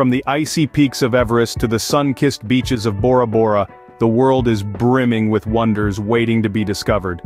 From the icy peaks of Everest to the sun-kissed beaches of Bora Bora, the world is brimming with wonders waiting to be discovered.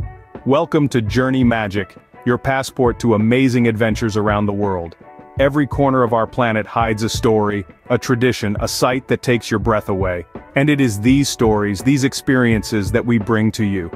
Welcome to Journey Magic, your passport to amazing adventures around the world. Every corner of our planet hides a story, a tradition, a sight that takes your breath away. And it is these stories, these experiences that we bring to you.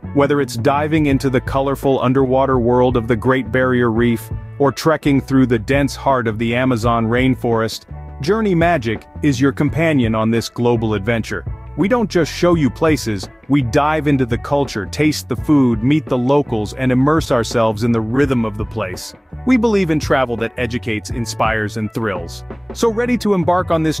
Whether it's diving into the colorful underwater world of the Great Barrier Reef, or trekking through the dense heart of the Amazon rainforest, Journey Magic is your companion on this global adventure. We don't just show you places, we dive into the culture, taste the food, meet the locals, and immerse ourselves in the rhythm of the place. We believe in travel that educates, inspires, and thrills. So ready to embark on this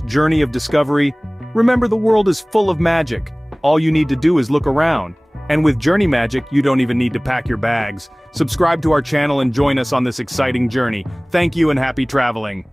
journey of discovery? Remember the world is full of magic. All you need to do is look around. And with Journey Magic, you don't even need to pack your bags. Subscribe to our channel and join us on this exciting journey. Thank you and happy traveling.